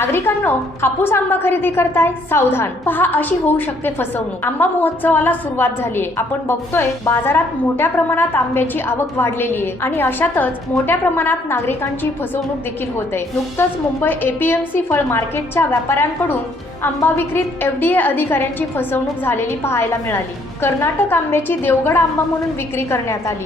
नागरिकांनो हापूस आंबा खरेदी करताय? सावधान. पहा अशी होऊ शकते फसवणूक. आंबा महोत्सवाला सुरुवात झालीये. आपण बघतोय बाजारात मोठ्या प्रमाणात आंब्याची आवक वाढलेली आहे. आणि अशातच मोठ्या प्रमाणात नागरिकांची फसवणूक देखील होत आहे नुकतंच मुंबई एपीएमसी फळ मार्केटच्या व्यापाऱ्यांकडून आंबा विक्रीत एफडीए अधिकाऱ्यांची फसवणूक झालेली पाहायला मिळाली. कर्नाटक आंब्याची देवगड आंबा म्हणून विक्री करण्यात आली.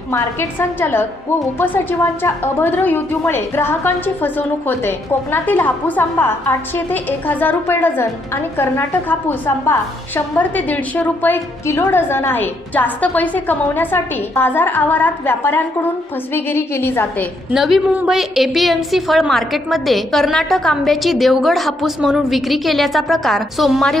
मार्केट संचालक व उपसचिवांच्या अभद्र युतीमुळे ग्राहकांची फसवणूक होते. कोकणातील हापूस आंबा आठशे ते एक हजार रुपये डझन आणि कर्नाटक हापूस आंबा शंभर ते दीडशे रुपये किलो डझन आहे. जास्त पैसे कमवण्यासाठी बाजार आवारात व्यापाऱ्यांकडून फसवेगिरी केली जाते. नवी मुंबई एपीएमसी फळ मार्केटमध्ये कर्नाटक आंब्याची देवगड हापूस म्हणून विक्री केल्याचा प्रकार सोमवारी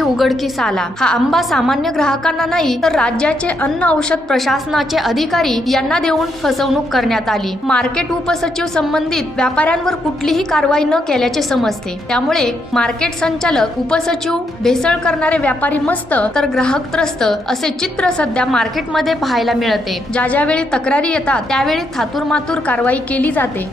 उघडकीस आला. हा आंबा सामान्य ग्राहकांना नाही तर राज्याचे अन्न औषध प्रशासनाचे अधिकारी यांना देऊन फसवणूक करण्यात आली. मार्केट उपसचिव संबंधित व्यापाऱ्यांवर कुठलीही कारवाई न केल्याचे समजते. त्यामुळे मार्केट संचालक उपसचिव भेसळ करणारे व्यापारी मस्त तर ग्राहक त्रस्त असे चित्र सध्या मार्केटमध्ये पाहायला मिळते. ज्या ज्या वेळी तक्रारी येतात त्यावेळी थातूर मातूर कारवाई केली जाते.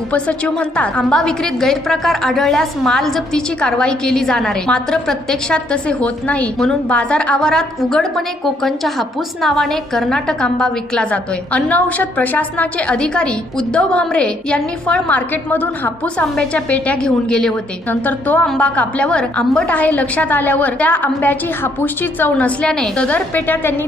उपसचिव म्हणतात आंबा विक्रीत गैरप्रकार आढळल्यास माल जप्तीची कारवाई केली जाणार आहे. मात्र प्रत्यक्षात तसे होत नाही. म्हणून बाजार आवारात उघडपणे कोकणच्या हापूस नावाने कर्नाटक आंबा विकला जातोय. अन्न औषध प्रशासनाचे अधिकारी उद्धव भामरे यांनी फळ मार्केटमधून हापूस आंब्याच्या पेट्या घेऊन गेले होते. नंतर तो आंबा कापल्यावर आंबट आहे लक्षात आल्यावर त्या आंब्याची हापूसची चव नसल्याने सदर पेट्या त्यांनी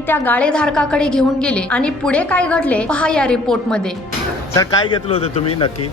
त्या गाळेधारकाकडे घेऊन गेले आणि पुढे काय घडले पहा या रिपोर्टमध्ये सर काय घेतलं होतं तुम्ही नक्की?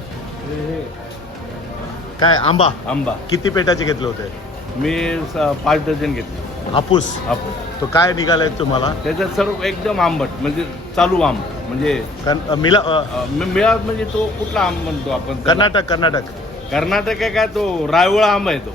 काय आंबा? आंबा. किती पेटाचे घेतले होते? मी स- पाच डझन घेतले. हापूस? आपण तो काय निघालाय तुम्हाला? त्याच्यात सर्व एकदम आंबट म्हणजे चालू आंब म्हणजे कन- अ, मिला अ, अ, मि- मिळा म्हणजे तो कुठला आंब म्हणतो आपण त्याला? कर्नाटक कर्नाटक. कर्नाटक आहे काय तो रायवळा आंबा आहे तो.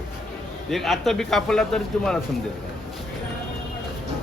एक आता बी कापला तरी तुम्हाला समजेल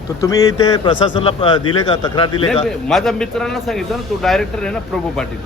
तर तुम्ही ते प्रशासनाला अ, दिले का? तक्रार दिले का? नाही, माझ्या मित्रांना सांगितलं ना तो डायरेक्टर आहे ना प्रभू पाटील.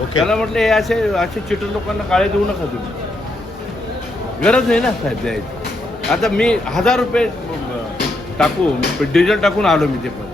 ओके. त्याला म्हटलं हे असे असे चिटर लोकांना काळे देऊ नका तुम्ही. गरज नाही ना साहेब द्यायची. आता मी हजार रुपये अं, टाकून डिझेल टाकून आलो मी ते पण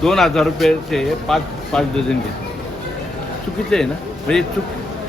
दोन हजार रुपयाचे पाच पाच डझन घेतले. चुकीचं आहे ना? म्हणजे चुक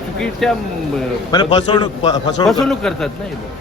चुकीच्या म्हणजे फसवणूक फसवणूक फसवणूक करतात ना हे लोक.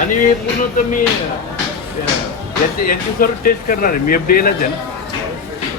आणि हे पूर्ण तर मी याची याची सर्व टेस्ट करणार आहे. मी एफ डी एलाच आहे ना.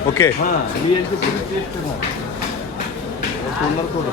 ओके. हां मी यांची पूर्ण टेस्ट करणार सोडणार थोडं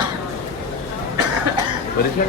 परेशान